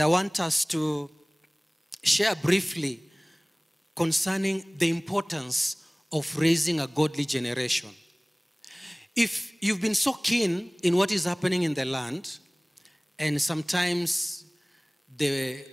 I want us to share briefly concerning the importance of raising a godly generation. If you've been so keen in what is happening in the land, and sometimes the,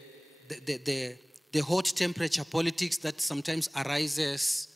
the, the, the, the hot temperature politics that sometimes arises,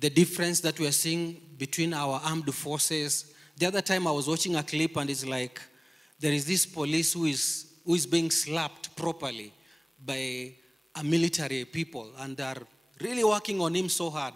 the difference that we are seeing between our armed forces. The other time I was watching a clip and it's like there is this police who is, who is being slapped properly by a military people and are really working on him so hard.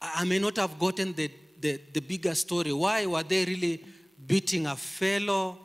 I I may not have gotten the, the, the bigger story. Why were they really beating a fellow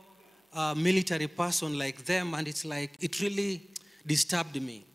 uh, military person like them? And it's like, it really disturbed me.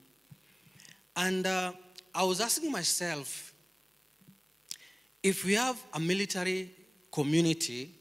And uh, I was asking myself, if we have a military community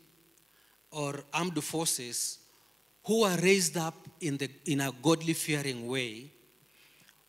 or armed forces who are raised up in, the, in a godly fearing way,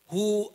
who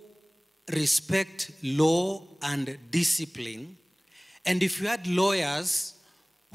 respect law and discipline, and if you had lawyers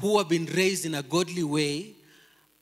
who have been raised in a godly way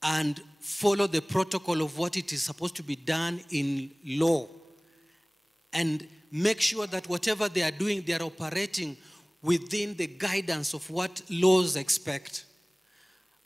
and follow the protocol of what it is supposed to be done in law, and make sure that whatever they are doing, they are operating within the guidance of what laws expect.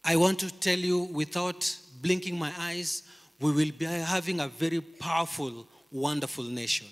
I want to tell you without blinking my eyes, we will be having a very powerful, wonderful nation.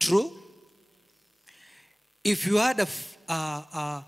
True? If you had a,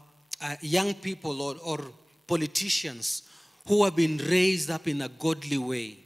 young people or, or politicians who have been raised up in a godly way,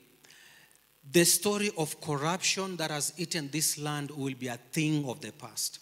the story of corruption that has eaten this land will be a thing of the past.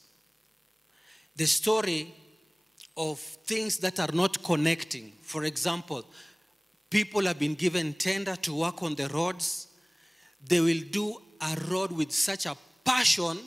The story of things that are not connecting, for example, people have been given tender to work on the roads, they will do a road with such a passion,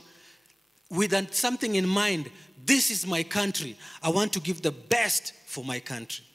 with something in mind. This is my country. I want to give the best for my country.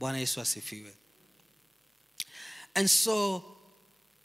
Bwana. And so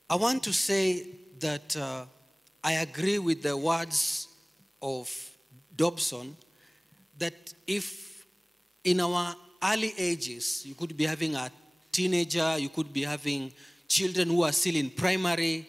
I want to say that uh, I agree with the words of Dobson that if in our early ages you could be having a teenager, you could be having children who are still in primary,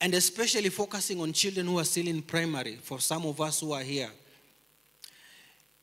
and especially focusing on children who are still in primary, for some of us who are here.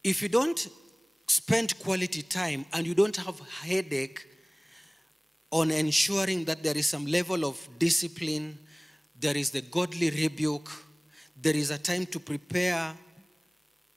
If you don't spend quality time and you don't have headache on ensuring that there is some level of discipline, there is the godly rebuke, there is a time to prepare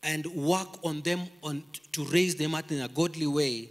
and work on them on, to raise them up in a godly way.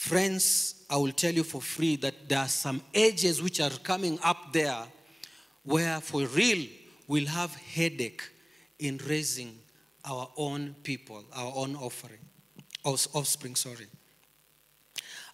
Friends, I will tell you for free that there are some ages which are coming up there where for real we'll have headache in raising our own people, our own offering, off- offspring, sorry.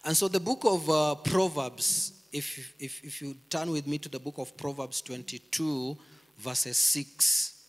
And so the book of uh, Proverbs, if, if, if you turn with me to the book of Proverbs 22, verses 6,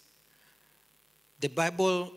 the Bible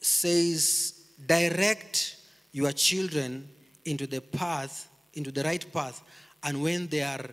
says, direct your children into the path, into the right path, and when they are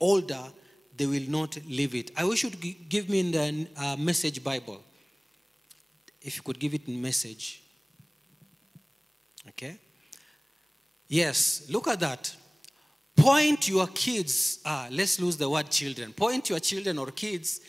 older, they will not leave it. I wish you'd give me in the uh, message Bible. If you could give it in message. Okay? Yes, look at that. Point your kids, ah, let's lose the word children. Point your children or kids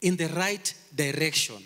in the right direction.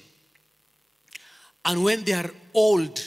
And when they are old,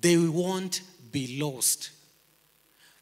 they won't be lost.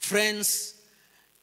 Friends,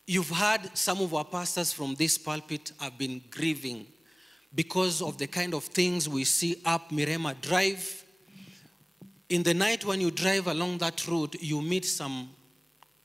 you've heard some of our pastors from this pulpit have been grieving because of the kind of things we see up Mirema Drive. In the night, when you drive along that road, you meet some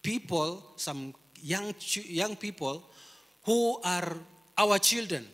people, some young, young people who are our children,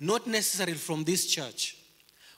not necessarily from this church.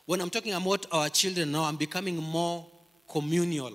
When I'm talking about our children now, I'm becoming more communal.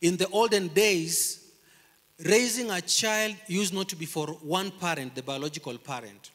In the olden days, raising a child used not to be for one parent, the biological parent.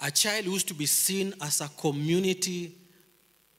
A child used to be seen as a community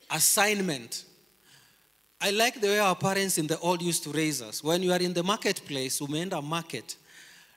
assignment. I like the way our parents in the old used to raise us. When you are in the marketplace, umeenda market,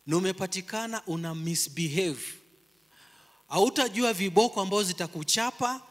na umepatikana una misbehave, hautajua viboko ambazo zitakuchapa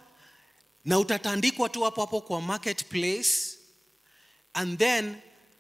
na utatandikwa tu hapo hapo kwa marketplace and then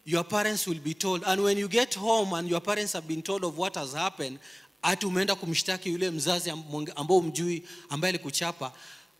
your parents will be told. And when you get home and your parents have been told of what has happened ati umeenda kumshtaki yule mzazi am- ambao mjui ambaye alikuchapa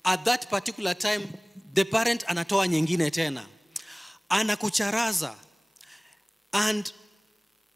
at that particular time the parent anatoa nyingine tena. Anakucharaza. And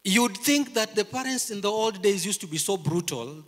you'd think that the parents in the old days used to be so brutal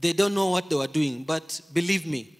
they don't know what they were doing. But believe me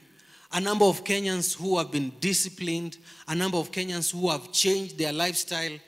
a number of kenyans who have been disciplined a number of kenyans who have changed their lifestyle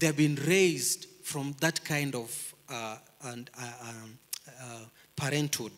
they've been raised from that kind of uh, and, uh, um, uh, parenthood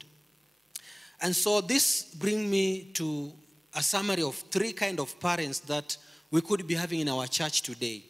and so this brings me to a summary of three kind of parents that we could be having in our church today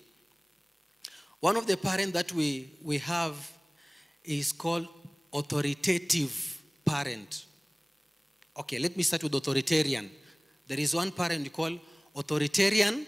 one of the parents that we, we have is called authoritative parent. Okay, let me start with authoritarian. There is one parent we call authoritarian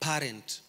parent.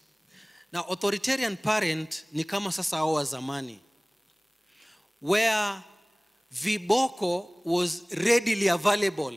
Now, authoritarian parent ni kama sasa hao wa zamani where viboko was readily available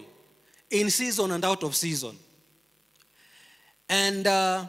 in season and out of season. And uh,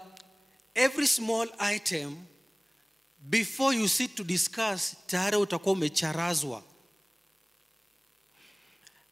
every small item before you sit to discuss tayari utakuwa umecharazwa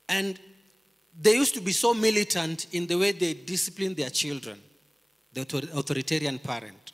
and they used to be so militant in the way they disciplined their children the authoritarian parent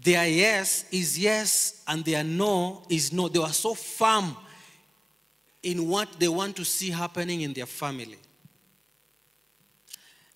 their yes is yes and their no is no they were so firm in what they want to see happening in their family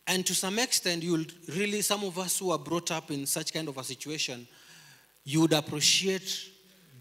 and to some extent you'll really some of us who are brought up in such kind of a situation you would appreciate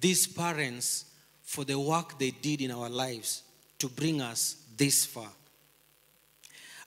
these parents for the work they did in our lives to bring us this far.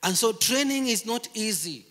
And so training is not easy.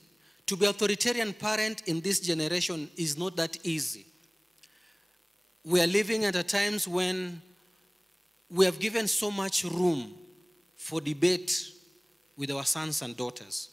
To be an authoritarian parent in this generation is not that easy. We are living at a times when we have given so much room for debate with our sons and daughters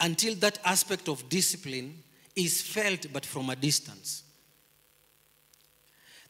until that aspect of discipline is felt but from a distance.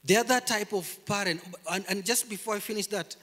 The other type of parent, and, and just before I finish that,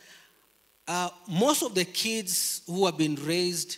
uh, most of the kids who have been raised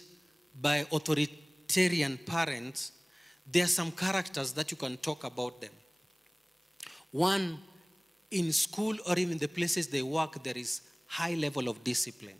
by authoritarian parents, there are some characters that you can talk about them. One, in school or even the places they work, there is high level of discipline.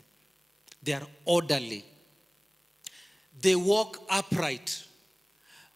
They are orderly. They walk upright.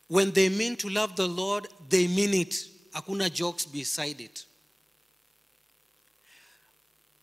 When they mean to love the Lord, they mean it. Hakuna jokes beside it.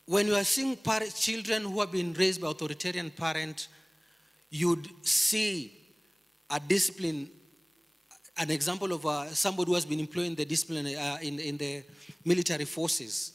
When you are seeing children who have been raised by authoritarian parents, you'd see a discipline, an example of uh, somebody who has been employing the discipline uh, in, in the military forces.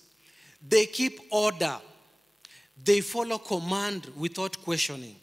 They keep order. They follow command without questioning.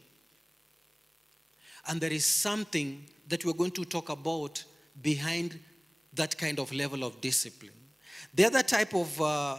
And there is something that we're going to talk about behind that kind of level of discipline. The other type of uh,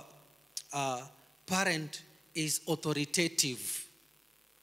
uh, parent is authoritative.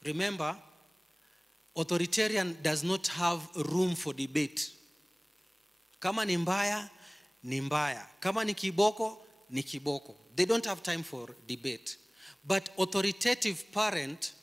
Remember, authoritarian does not have room for debate. Kama ni mbaya, ni mbaya. Kama ni kiboko, ni kiboko. They don't have time for debate. But authoritative parent,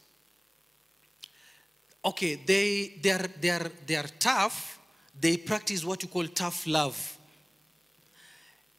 okay, they, they, are, they, are, they are tough. They practice what you call tough love.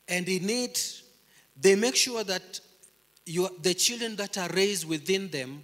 And in it, they make sure that you, the children that are raised within them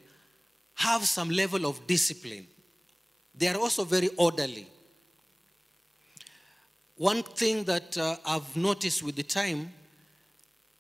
have some level of discipline. They are also very orderly. One thing that uh, I've noticed with the time,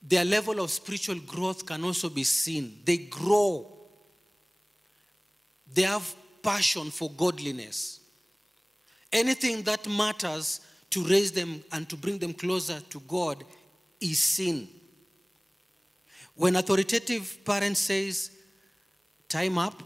their level of spiritual growth can also be seen. They grow, they have passion for godliness. Anything that matters to raise them and to bring them closer to God is seen. When authoritative parent says, time up,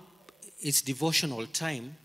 it's devotional time,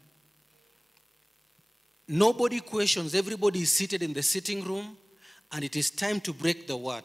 nobody questions, everybody is seated in the sitting room, and it is time to break the word.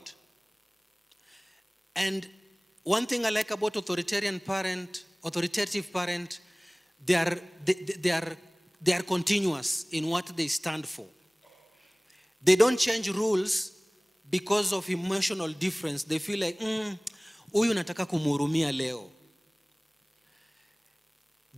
And one thing I like about authoritarian parent, authoritative parent, they are, they, they are, they are continuous in what they stand for. They don't change rules because of emotional difference. They feel like, mm, huyu nataka kumurumia leo.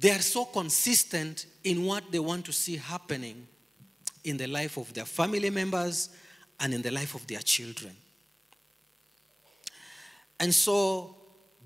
They are so consistent in what they want to see happening in the life of their family members and in the life of their children. And so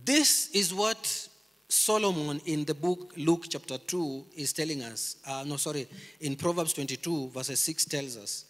This is what Solomon in the book Luke chapter 2 is telling us. Uh, no, sorry, in Proverbs 22, verses 6 tells us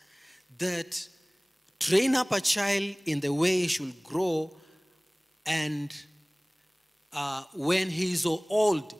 that train up a child in the way he should grow, and uh, when he is old,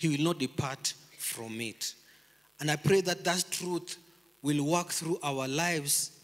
he will not depart from it. And I pray that that truth will work through our lives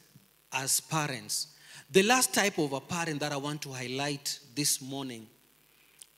as parents. The last type of a parent that I want to highlight this morning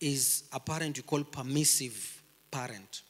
is a parent you call permissive parent.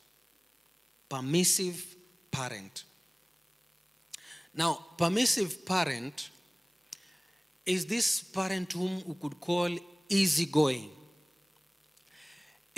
Permissive parent. Now, permissive parent is this parent whom we could call easygoing.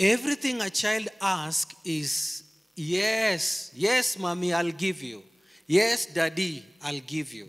Everything a child asks is, yes, yes, mommy, I'll give you. Yes, daddy, I'll give you.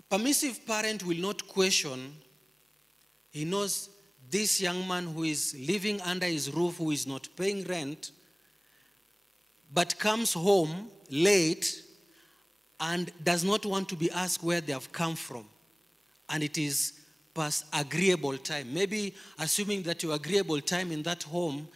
A permissive parent will not question. He knows this young man who is living under his roof, who is not paying rent, but comes home late and does not want to be asked where they have come from. And it is past agreeable time. Maybe assuming that your agreeable time in that home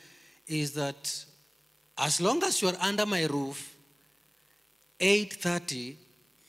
is that as long as you are under my roof, 8:30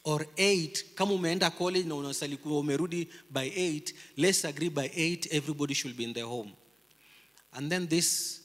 or 8 kama umeenda college na unasali kuwa umerudi by 8 let's agree by 8 everybody should be in the home and then this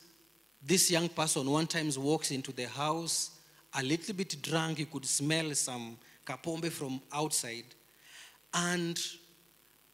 this young person one times walks into the house a little bit drunk you could smell some kapombe from outside and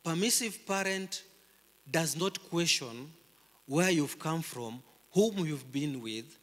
permissive parent does not question where you've come from whom you've been with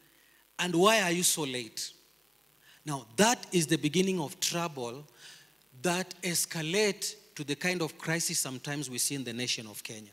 and why are you so late now, that is the beginning of trouble that escalate to the kind of crisis sometimes we see in the nation of Kenya.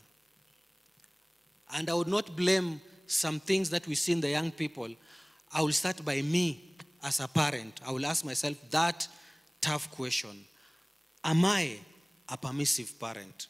And I would not blame some things that we see in the young people. I will start by me as a parent. I will ask myself that tough question Am I a permissive parent?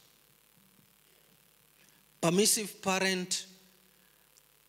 Permissive parents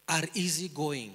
are easygoing.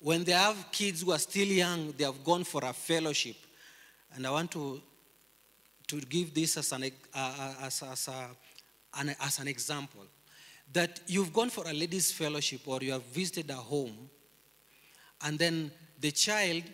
When they have kids who are still young, they have gone for a fellowship. And I want to, to give this as an, uh, as, as, a, an, as an example. That you've gone for a ladies' fellowship or you have visited a home, and then the child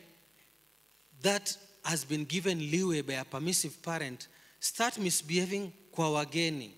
that has been given leeway by a permissive parent start misbehaving kwa wageni.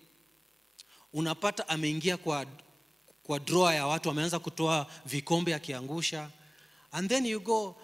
Unapata ameingia kwa, kwa drawer ya watu, ameanza kutoa vikombe akiangusha. And then you go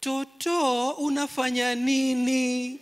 toto unafanya nini?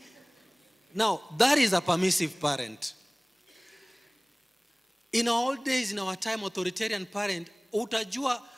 Now that is a permissive parent. In old days in our time authoritarian parent utajua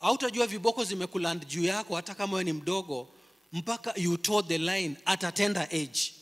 hautajua viboko zimekuland juu yako hata kama wewe ni mdogo mpaka you toe the line at a tender age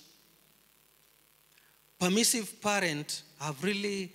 permissive parents have really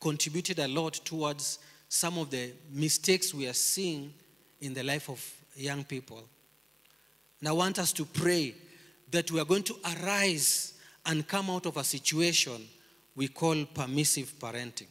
contributed a lot towards some of the mistakes we are seeing in the life of young people. And I want us to pray that we are going to arise and come out of a situation we call permissive parenting.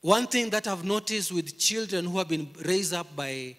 One thing that I've noticed with children who have been raised up by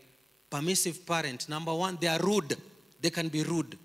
permissive parents, number one, they are rude. They can be rude.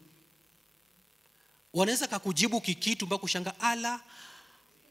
Wanaweza kakujibu kikitu mpaka kushanga ala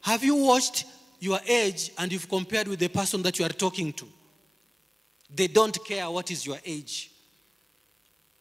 have you watched your age and you've compared with the person that you are talking to they don't care what is your age.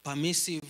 Permissive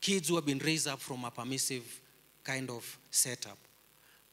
kids who have been raised up from a permissive kind of setup.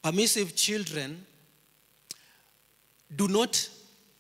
Permissive children do not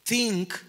think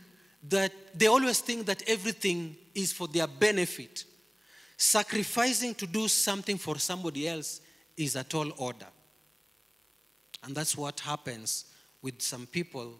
that, they always think that everything is for their benefit. Sacrificing to do something for somebody else is a tall order. And that's what happens with some people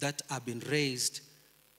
that have been raised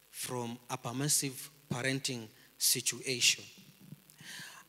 from a permissive parenting situation.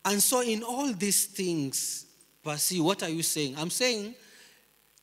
And so, in all these things, Percy, what are you saying? I'm saying,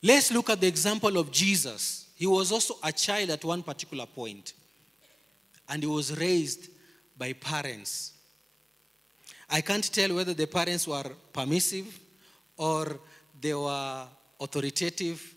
let's look at the example of Jesus. He was also a child at one particular point, and he was raised by parents. I can't tell whether the parents were permissive or they were authoritative,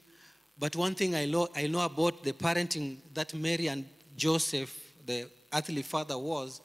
but one thing I know, I know about the parenting that Mary and Joseph the earthly father was,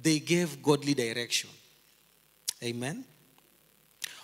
they gave godly direction. Amen.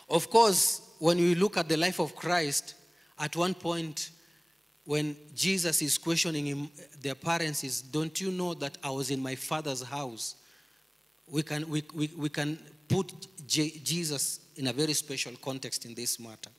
Of course, when we look at the life of Christ, at one point, when Jesus is questioning him, their parents is, don't you know that I was in my father's house? We can, we, we, we can put J- Jesus in a very special context in this matter.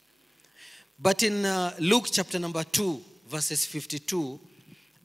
But in uh, Luke chapter number 2, verses 52,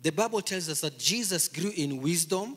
the Bible tells us that Jesus grew in wisdom,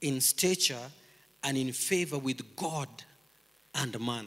in stature, and in favor with God and man.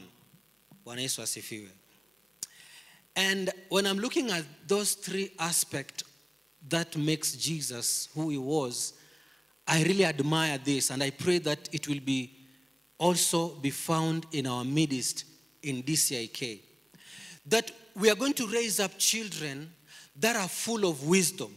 And when I'm looking at those three aspects that makes Jesus who he was, I really admire this and I pray that it will be also be found in our midst in DCIK. That we are going to raise up children that are full of wisdom.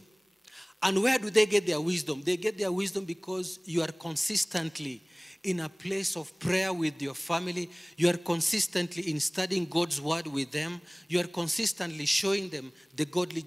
And where do they get their wisdom? They get their wisdom because you are consistently in a place of prayer with your family. You are consistently in studying God's word with them. You are consistently showing them the godly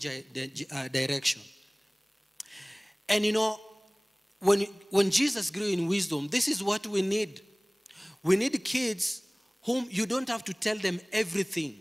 uh, direction. And you know, when, when Jesus grew in wisdom, this is what we need. We need kids whom you don't have to tell them everything.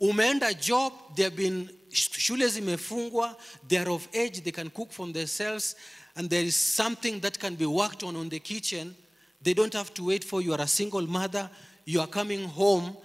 Umeenda job, they've been shule zimefungwa, they are of age, they can cook for themselves, and there is something that can be worked on on the kitchen. They don't have to wait for you are a single mother, you are coming home,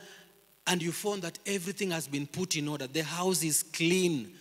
and you found that everything has been put in order. The house is clean.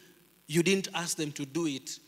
You didn't ask them to do it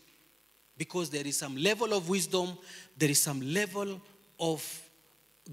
because there is some level of wisdom, there is some level of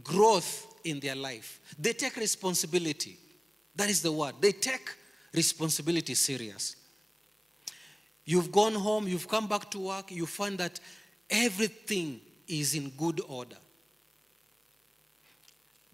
growth in their life. They take responsibility. That is the word. They take responsibility serious. You've gone home, you've come back to work, you find that everything is in good order.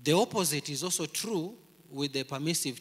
The opposite is also true with the permissive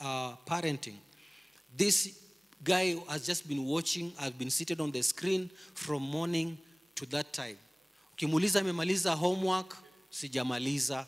uh, parenting. This guy has just been watching, has been seated on the screen from morning to that time. Ukimuuliza amemaliza homework, sijamaliza.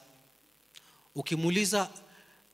Ukimuuliza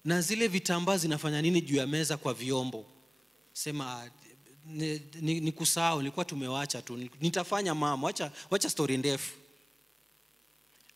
na zile vitambaa zinafanya nini juu ya meza kwa vyombo, sema ni, ni, ni nilikuwa tumewacha tu, nitafanya mama, wacha, wacha story ndefu.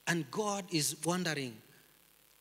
And God is wondering,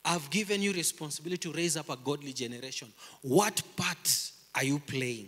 I've given you responsibility to raise up a godly generation. What part are you playing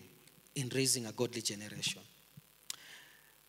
in raising a godly generation?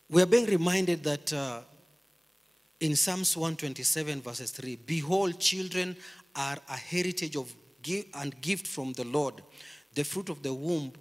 We are being reminded that uh, in Psalms 127, verses 3 Behold, children are a heritage of give and gift from the Lord. The fruit of the womb,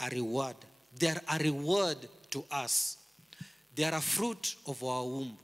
a reward. They are a reward to us. They are a fruit of our womb.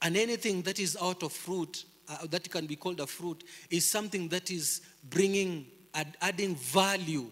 And anything that is out of fruit, uh, that can be called a fruit, is something that is bringing, add, adding value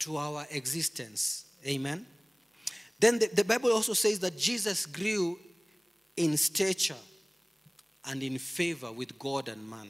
to our existence. Amen. Then the, the Bible also says that Jesus grew in stature and in favor with God and man.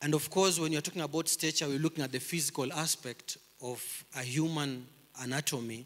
And of course, when you're talking about stature, we're looking at the physical aspect of a human anatomy.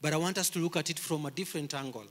But I want us to look at it from a different angle.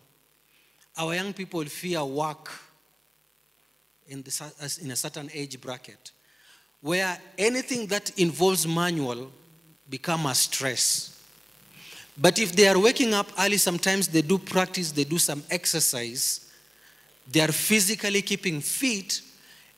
Our young people fear work in, the, in a certain age bracket, where anything that involves manual become a stress. But if they are waking up early, sometimes they do practice, they do some exercise, they are physically keeping fit,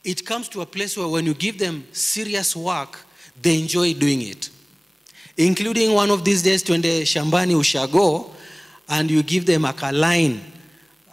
it comes to a place where when you give them serious work, they enjoy doing it. Including one of these days, twende shambani ushago, and you give them a line.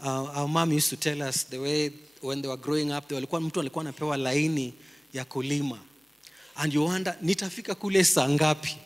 Uh, our mom used to tell us the way when they were growing up, they walikuwa, mtu alikuwa anapewa laini ya kulima. And you wonder, nitafika kule saa ngapi?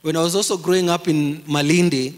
When I was also growing up in Malindi,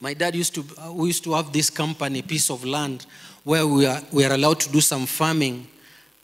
my dad used to, we used to have this company, piece of land, where we are, we are allowed to do some farming,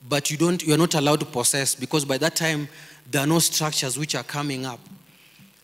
but you don't, you're not allowed to possess because by that time there are no structures which are coming up.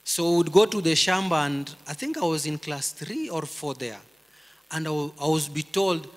So we'd go to the shamba, and I think I was in class three or four there, and I was be told,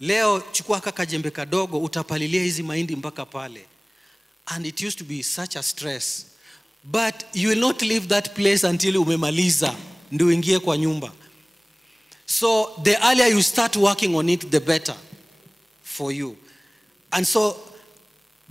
leo chukua kaka jembe kadogo, utapalilia hizi mahindi mpaka pale. And it used to be such a stress. But you will not leave that place until umemaliza, ndio uingie kwa nyumba. So the earlier you start working on it, the better for you. And so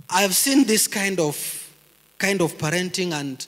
I've seen this kind of kind of parenting and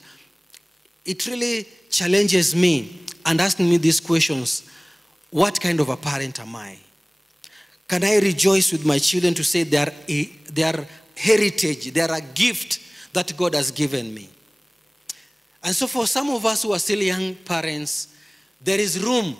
it really challenges me and asking me these questions. What kind of a parent am I? Can I rejoice with my children to say they are, a, they are heritage, they are a gift that God has given me? And so, for some of us who are still young parents, there is room.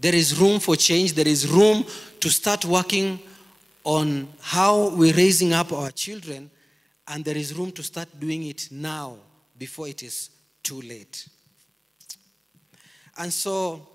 There is room for change. There is room to start working on how we're raising up our children. And there is room to start doing it now before it is too late. And so,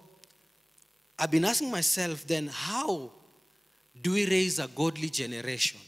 I've been asking myself then, how do we raise a godly generation?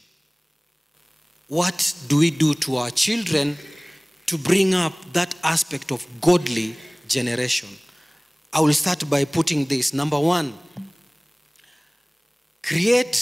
What do we do to our children to bring up that aspect of godly generation? I will start by putting this. Number one, create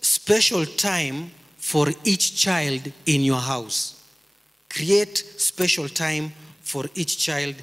special time for each child in your house. Create special time for each child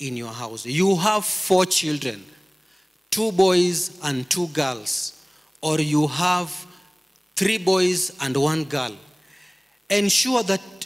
in your house. You have four children, two boys and two girls, or you have three boys and one girl. Ensure that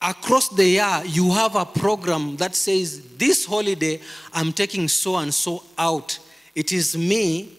across the year you have a program that says, This holiday I'm taking so and so out. It is me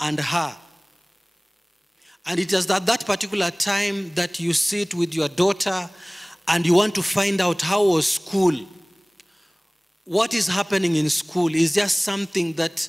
and her. And it is at that particular time that you sit with your daughter and you want to find out how was school. What is happening in school is just something that,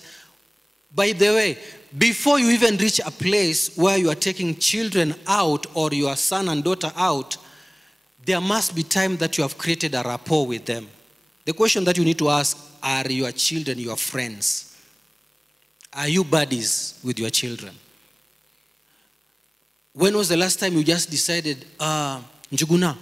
by the way, before you even reach a place where you are taking children out or your son and daughter out, there must be time that you have created a rapport with them. The question that you need to ask are your children your friends? Are you buddies with your children? When was the last time you just decided, uh, Njuguna,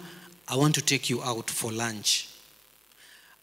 I want to take you out for lunch?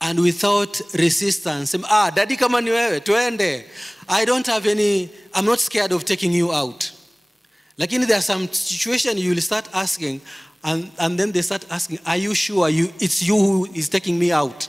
And without resistance, ah, daddy kama ni tuende. I don't have any, I'm not scared of taking you out. Lakini there are some situation you will start asking, and, and then they start asking, Are you sure you, it's you who is taking me out?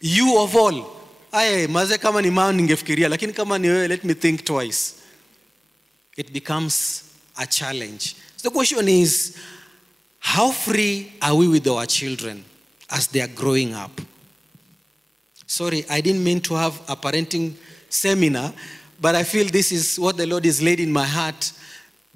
You of all. Aye, maze kama ni mao let me think twice. It becomes a challenge. So the question is, how free are we with our children as they are growing up? Sorry, I didn't mean to have a parenting seminar, but I feel this is what the Lord is laid in my heart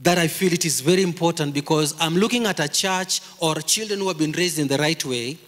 that I feel it is very important because I'm looking at a church or children who have been raised in the right way.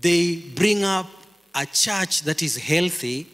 They bring up a church that is healthy,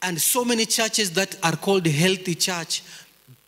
and so many churches that are called healthy church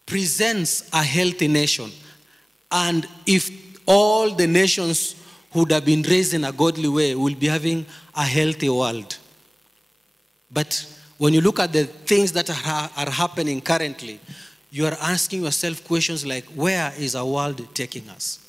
presents a healthy nation. And if all the nations would have been raised in a godly way, we'll be having a healthy world. But when you look at the things that are, are happening currently, you are asking yourself questions like, where is our world taking us?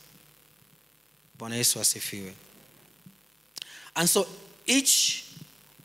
Bwana Yesu asifiwe. And so each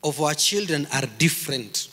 of our children are different,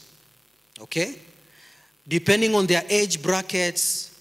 okay? Depending on their age brackets,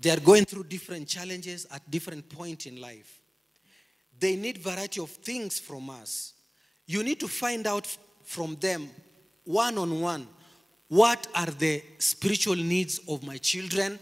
they are going through different challenges at different point in life. They need variety of things from us. You need to find out from them one on one what are the spiritual needs of my children?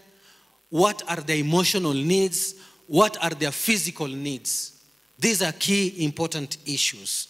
What are the emotional needs? What are their physical needs? These are key important issues.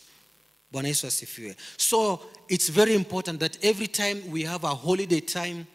So it's very important that every time we have a holiday time,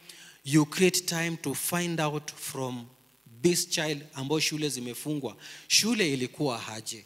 you create time to find out from this child ambao shule zimefungwa, shule ilikuwa haje.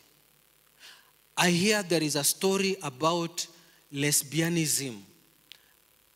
I hear there is a story about lesbianism.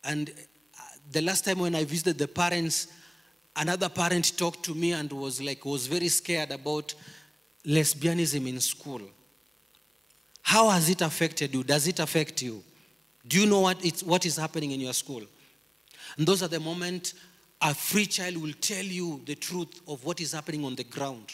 And the last time when I visited the parents, another parent talked to me and was like, was very scared about lesbianism in school. How has it affected you? Does it affect you? Do you know what, it's, what is happening in your school? And those are the moments a free child will tell you the truth of what is happening on the ground.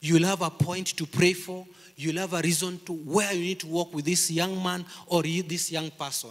You'll have a point to pray for. You'll have a reason to where you need to walk with this young man or this young person.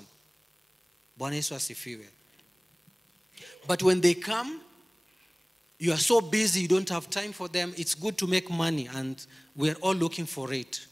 Bwana Yesu asifiwe. But when they come, you are so busy, you don't have time for them. It's good to make money, and we're all looking for it.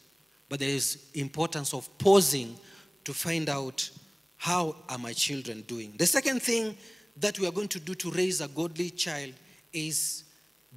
But there is importance of pausing to find out how are my children doing. The second thing that we are going to do to raise a godly child is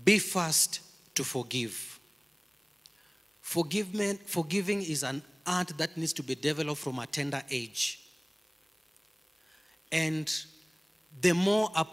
be fast to forgive. Forgivement, forgiving is an art that needs to be developed from a tender age. And the more a,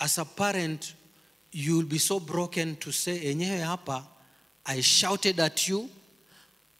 as a parent you'll be so broken to say enyewe hapa i shouted at you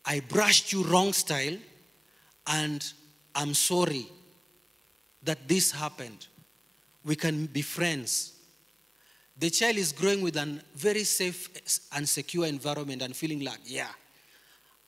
I brushed you wrong style, and I'm sorry that this happened. We can be friends. The child is growing with a very safe and secure environment and feeling like, yeah,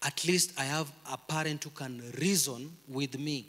at least I have a parent who can reason with me,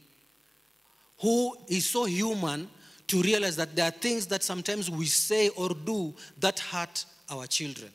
who is so human to realize that there are things that sometimes we say or do that hurt our children.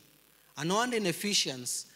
And on in Ephesians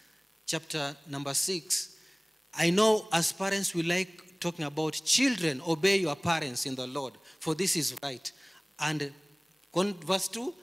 chapter number six, I know as parents we like talking about children, obey your parents in the Lord, for this is right. And verse 2,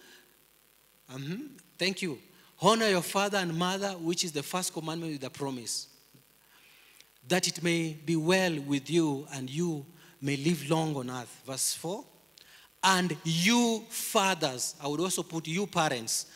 um, thank you. Honor your father and mother, which is the first commandment with a promise, that it may be well with you and you may live long on earth. Verse 4. And you fathers, I would also put you parents,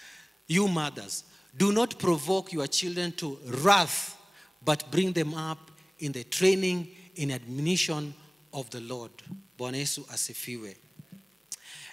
you mothers, do not provoke your children to wrath, but bring them up in the training, in admonition of the Lord. Bwana asifiwe.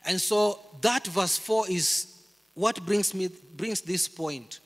And so that verse 4 is what brings me brings this point.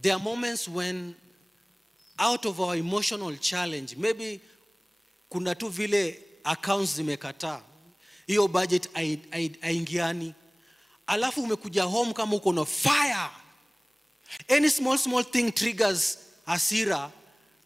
There are moments when out of our emotional challenge, maybe kuna tu vile accounts zimekataa, hiyo budget haingiani, alafu umekuja home kama uko na fire. Any small small thing triggers hasira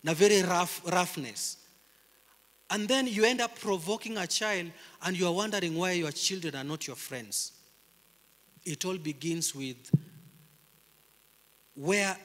na very rough, roughness. And then you end up provoking a child and you are wondering why your children are not your friends. It all begins with where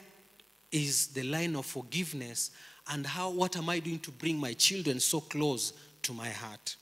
is the line of forgiveness and how what am I doing to bring my children so close to my heart?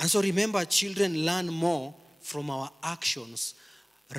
And so remember, children learn more from our actions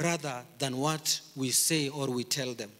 rather than what we say or we tell them.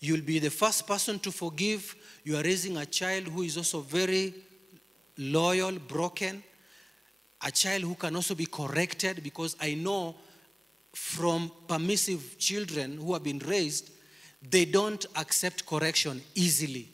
You'll be the first person to forgive. You are raising a child who is also very loyal, broken, a child who can also be corrected because I know from permissive children who have been raised, they don't accept correction easily.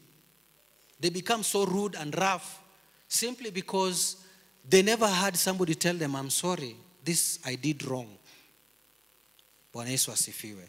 They become so rude and rough simply because they never had somebody tell them, I'm sorry, this I did wrong. Bwana Yesu asifiwe.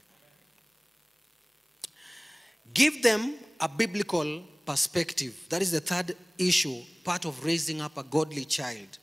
Give them a biblical perspective. That is the third issue, part of raising up a godly child.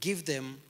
Give them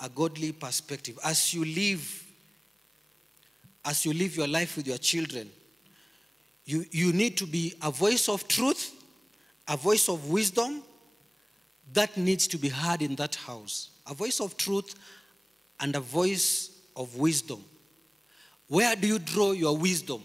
a godly perspective. As you live, as you live your life with your children, you, you need to be a voice of truth, a voice of wisdom that needs to be heard in that house. A voice of truth and a voice of wisdom. Where do you draw your wisdom?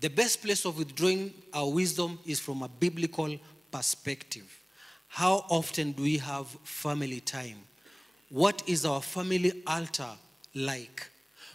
The best place of withdrawing our wisdom is from a biblical perspective. How often do we have family time? What is our family altar like?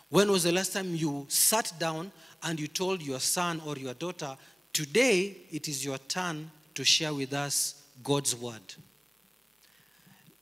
When was the last time you sat down and you told your son or your daughter, Today it is your turn to share with us God's word?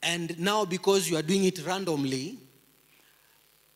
And now, because you are doing it randomly,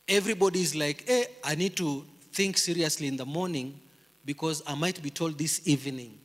everybody is like, Hey, I need to think seriously in the morning because I might be told this evening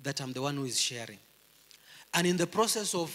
that I'm the one who is sharing. And in the process of,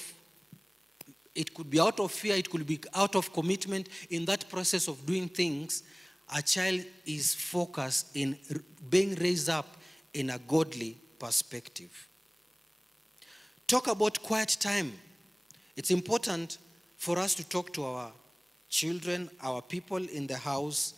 it could be out of fear, it could be out of commitment, in that process of doing things, a child is focused in being raised up in a godly perspective. Talk about quiet time. It's important for us to talk to our children, our people in the house,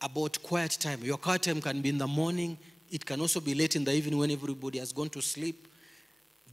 about quiet time. Your quiet time can be in the morning, it can also be late in the evening when everybody has gone to sleep.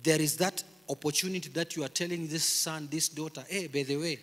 There is that opportunity that you are telling this son, this daughter, hey, by the way,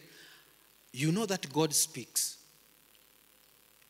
you know that God speaks.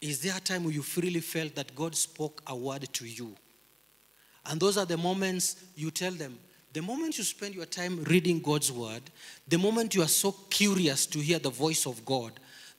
Is there a time where you freely felt that God spoke a word to you? And those are the moments you tell them. The moment you spend your time reading God's word, the moment you are so curious to hear the voice of God,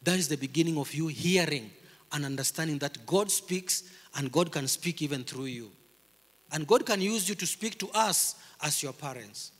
that is the beginning of you hearing and understanding that God speaks and God can speak even through you. And God can use you to speak to us as your parents.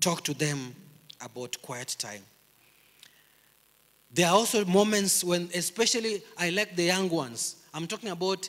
Talk to them about quiet time. There are also moments when, especially, I like the young ones. I'm talking about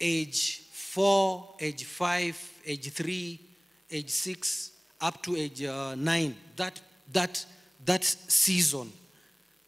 age four, age five, age three, age six, up to age uh, nine. That, that, that season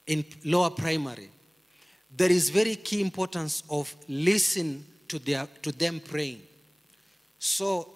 in lower primary there is very key importance of listen to, their, to them praying. So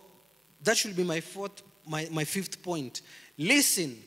that should be my fourth, my, my fifth point. Listen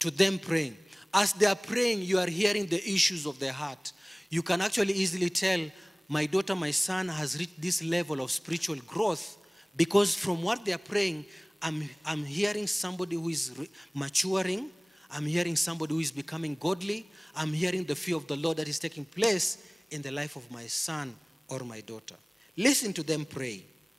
to them praying. As they are praying, you are hearing the issues of their heart. You can actually easily tell my daughter, my son has reached this level of spiritual growth because from what they are praying, I'm, I'm hearing somebody who is re- maturing. I'm hearing somebody who is becoming godly. I'm hearing the fear of the Lord that is taking place in the life of my son or my daughter. Listen to them pray.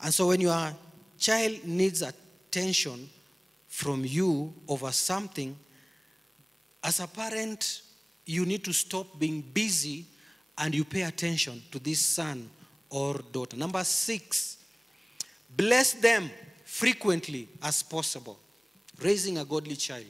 And so when your child needs attention from you over something, as a parent, you need to stop being busy and you pay attention to this son or daughter. Number six, bless them frequently as possible. Raising a godly child.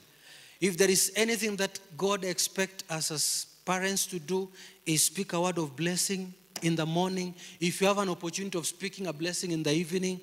If there is anything that God expects us as parents to do, is speak a word of blessing in the morning. If you have an opportunity of speaking a blessing in the evening,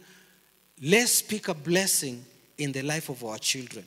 let's speak a blessing in the life of our children.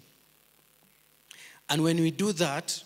And when we do that,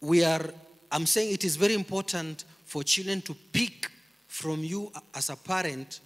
we are, I'm saying it is very important for children to pick from you as a parent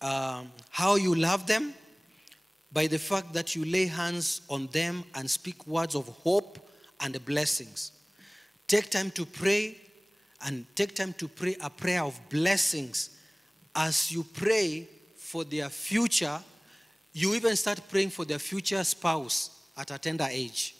um, how you love them by the fact that you lay hands on them and speak words of hope and blessings. Take time to pray and take time to pray a prayer of blessings. As you pray for their future, you even start praying for their future spouse at a tender age.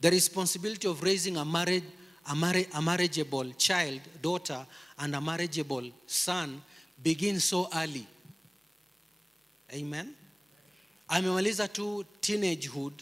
The responsibility of raising a, married, a, a marriageable child, daughter, and a marriageable son begins so early. Amen. amemaliza tu teenagehood.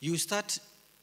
You start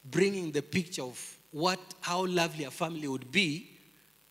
bringing the picture of what how lovely a family would be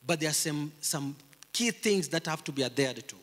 but there are some, some key things that have to be adhered to.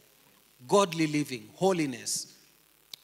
Godly living holiness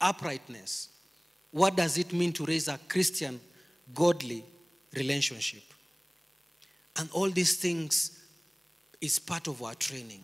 uprightness. What does it mean to raise a christian godly relationship? And all these things is part of our training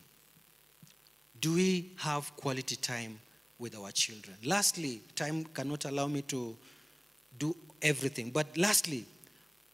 do we have quality time with our children? Lastly, time cannot allow me to do everything, but lastly,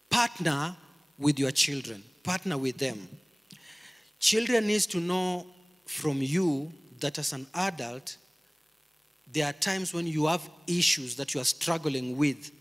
partner with your children, partner with them. Children needs to know from you that as an adult, there are times when you have issues that you are struggling with.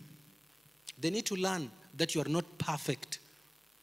They need to learn that you are not perfect.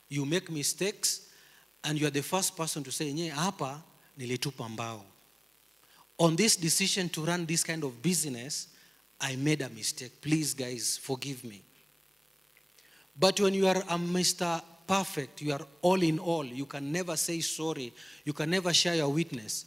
You make mistakes, and you are the first person to say, "Nye hapa nilitupa mbao." On this decision to run this kind of business, I made a mistake. Please, guys, forgive me. But when you are a Mr. Perfect, you are all in all, you can never say sorry, you can never share your witness.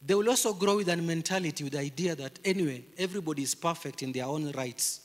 They will also grow with a mentality, with the idea that anyway, everybody is perfect in their own rights.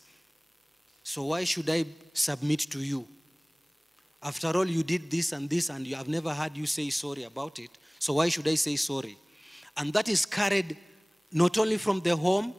So why should I submit to you? After all, you did this and this, and you have never heard you say sorry about it. So why should I say sorry? And that is carried not only from the home,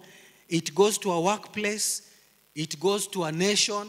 it goes to a workplace, it goes to a nation,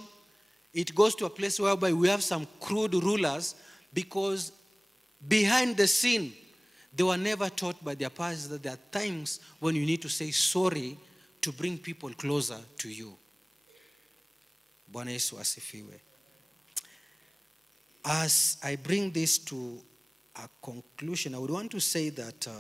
it goes to a place whereby we have some crude rulers because behind the scene, they were never taught by their parents that there are times when you need to say sorry to bring people closer to you. As I bring this to a conclusion, I would want to say that uh,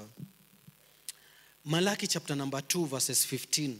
Malachi chapter number 2, verses 15.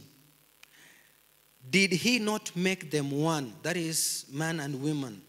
Did he not make them one, that is, man and woman,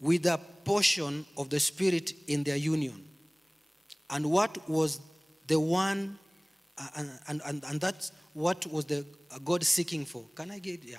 with a portion of the Spirit in their union? And what was the one, uh, and, and, and, and that's what was the uh, God seeking for? Can I get, yeah.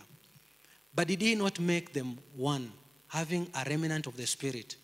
But did he not make them one, having a remnant of the Spirit?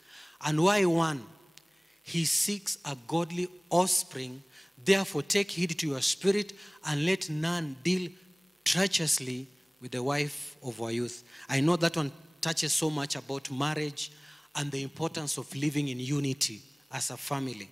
And why one? He seeks a godly offspring. Therefore, take heed to your spirit and let none deal treacherously with the wife of our youth. I know that one touches so much about marriage and the importance of living in unity as a family.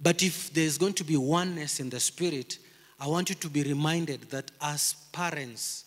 But if there's going to be oneness in the spirit, I want you to be reminded that as parents,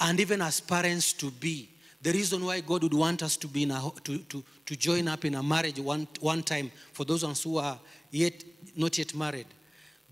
and even as parents to be, the reason why God would want us to be in a, to, to, to join up in a marriage one, one time for those ones who are yet not yet married,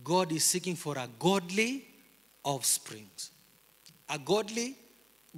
God is seeking for a godly offspring, a godly,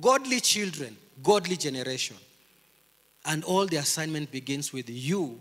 godly children, godly generation, and all the assignment begins with you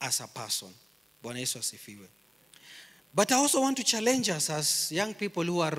as a person. But I also want to challenge us as young people who are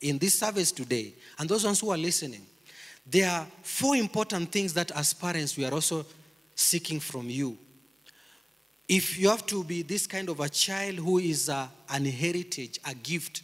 in this service today and those ones who are listening. There are four important things that as parents we are also seeking from you. If you have to be this kind of a child who is a, an heritage, a gift,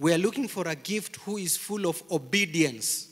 we are looking for a gift who is full of obedience.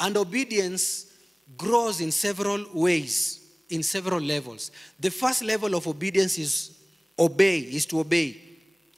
And obedience grows in several ways, in several levels. The first level of obedience is obey, is to obey.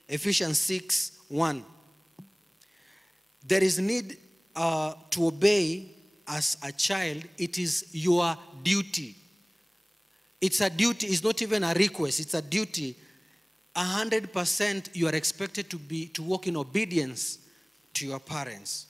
Ephesians 6 1. There is need uh, to obey as a child, it is your duty. It's a duty, it's not even a request, it's a duty. A hundred percent you are expected to be to walk in obedience to your parents.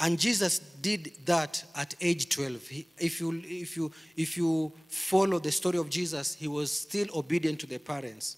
And Jesus did that at age 12. He, if, you, if, you, if you follow the story of Jesus, he was still obedient to the parents.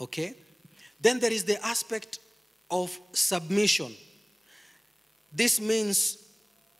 Okay? Then there is the aspect of submission. This means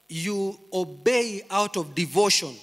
you obey out of devotion.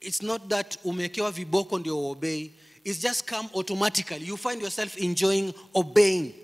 It's not that umekewa viboko ndio obey. It's just come automatically. You find yourself enjoying obeying.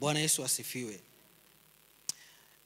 Bwana Yesu asifiwe.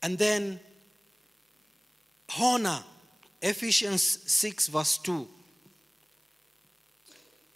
And then honor, Ephesians 6 verse 2.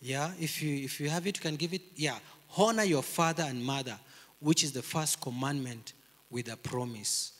Yeah, if you if you have it, you can give it. Yeah. Honor your father and mother, which is the first commandment with a promise.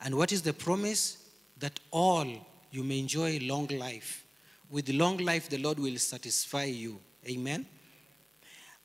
And what is the promise? That all you may enjoy long life. With long life, the Lord will satisfy you. Amen.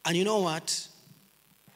And you know what?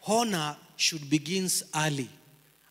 Honor should begins early.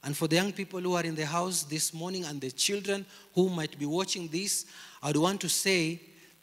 And for the young people who are in the house this morning and the children who might be watching this, I would want to say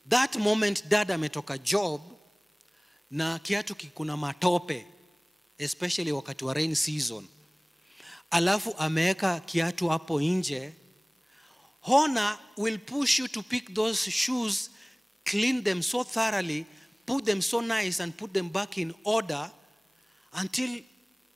that moment dad ametoka job na kiatu kikuna matope especially wakati wa rain season alafu ameweka kiatu hapo nje honor will push you to pick those shoes clean them so thoroughly put them so nice and put them back in order until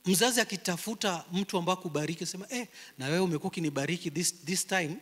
mzazi akitafuta mtu ambaye kubariki sema eh, na wewe umekuwa ukinibariki this, this time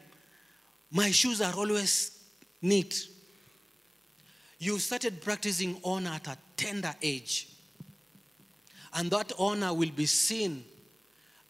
my shoes are always neat. You started practicing honor at a tender age. And that honor will be seen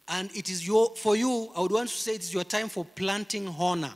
and it is your for you i would want to say it is your time for planting honor.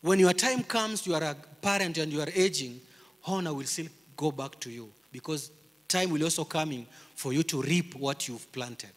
When your time comes you are a parent and you are aging honor will still go back to you because time will also coming for you to reap what you've planted.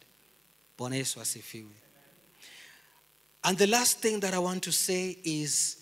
And the last thing that i want to say is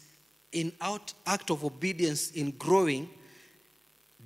in out, act of obedience in growing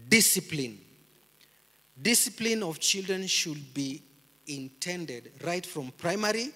discipline. Discipline of children should be intended right from primary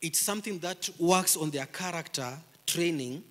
it's something that works on their character training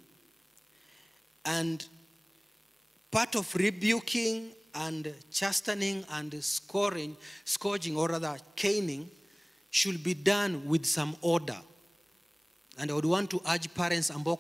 and part of rebuking and chastening and scoring scourging or rather caning should be done with some order. And i would want to urge parents ambao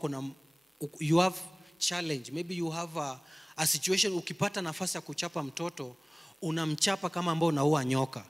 you have challenge. Maybe you have a, a situation ukipata nafasi ya kuchapa mtoto unamchapa kama ambao unaua nyoka.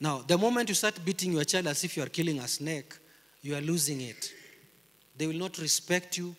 Now the moment you start beating your child as if you are killing a snake you are losing it. They will not respect you.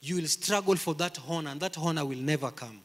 You will struggle for that honor and that honor will never come.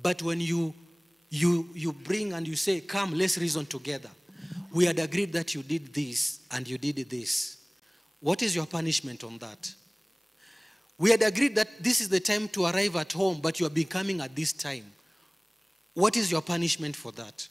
But when you you you bring and you say come let's reason together. We had agreed that you did this and you did this. What is your punishment on that? We had agreed that this is the time to arrive at home but you are becoming at this time what is your punishment for that?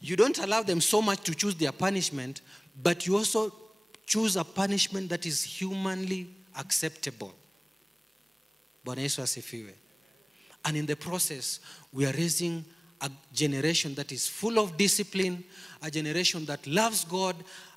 You don't allow them so much to choose their punishment but you also choose a punishment that is humanly acceptable. And in the process we are raising a generation that is full of discipline a generation that loves god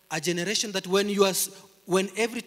a generation that when you are when every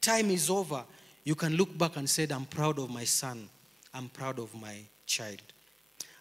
time is over you can look back and say i'm proud of my son. I'm proud of my child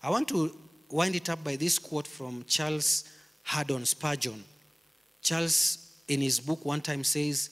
i want to wind it up by this quote from charles haddon spurgeon. Charles in his book one time says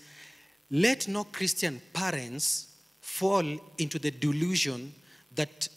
let no christian parents fall into the delusion that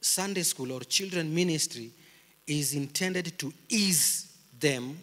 sunday school or children ministry is intended to ease them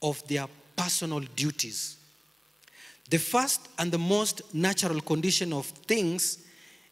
of their personal duties. The first and the most natural condition of things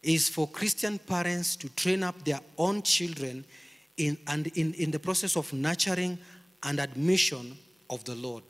is for Christian parents to train up their own children in, and in, in the process of nurturing and admission of the Lord.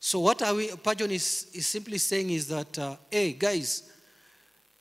So, what are we, Spurgeon is, is simply saying is that, uh, hey, guys,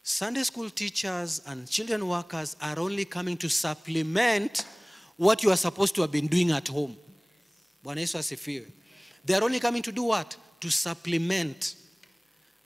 Sunday school teachers and children workers are only coming to supplement what you are supposed to have been doing at home. Bwana Yesu. They are only coming to do what? To supplement.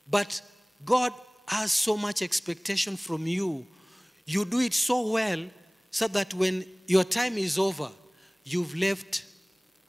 But God has so much expectation from you. You do it so well so that when your time is over, you've left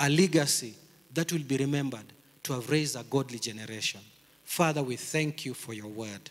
a legacy that will be remembered to have raised a godly generation. Father, we thank you for your word.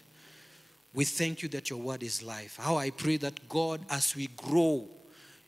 We thank you that your word is life. How I pray that God, as we grow,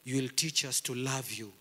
you will teach us to love you.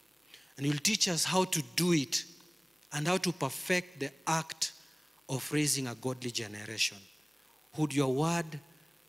And you'll teach us how to do it and how to perfect the act of raising a godly generation. Would your word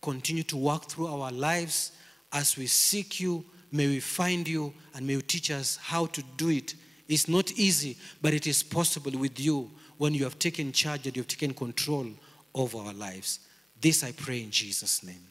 continue to work through our lives as we seek you? May we find you and may you teach us how to do it. It's not easy, but it is possible with you when you have taken charge and you have taken control of our lives. This I pray in Jesus' name.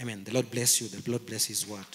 Amen. The Lord bless you. The Lord bless His word.